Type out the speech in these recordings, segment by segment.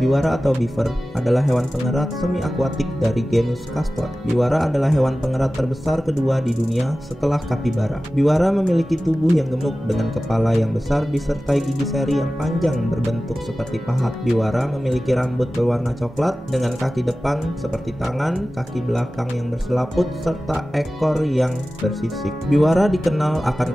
Biwara atau beaver adalah hewan pengerat semi-akuatik dari genus Castor. Biwara adalah hewan pengerat terbesar kedua di dunia setelah kapibara. Biwara memiliki tubuh yang gemuk dengan kepala yang besar disertai gigi seri yang panjang berbentuk seperti pahat. Biwara memiliki rambut berwarna coklat dengan kaki depan seperti tangan, kaki belakang yang berselaput, serta ekor yang bersisik. Biwara dikenal akan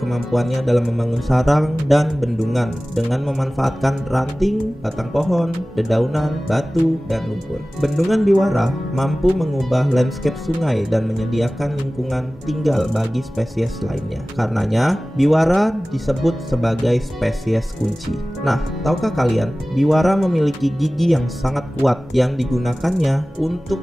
kemampuannya dalam membangun sarang dan bendungan dengan memanfaatkan ranting, batang pohon, dedaunan, batu, dan lumpur. Bendungan biwara mampu mengubah landscape sungai dan menyediakan lingkungan tinggal bagi spesies lainnya. Karenanya, biwara disebut sebagai spesies kunci. Nah, tahukah kalian, biwara memiliki gigi yang sangat kuat yang digunakannya untuk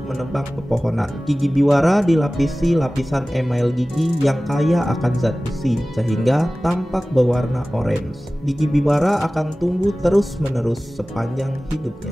menebang pepohonan. Gigi biwara dilapisi lapisan email gigi yang kaya akan zat besi, sehingga tampak berwarna orange. Gigi biwara akan tumbuh terus-menerus sepanjang hidupnya.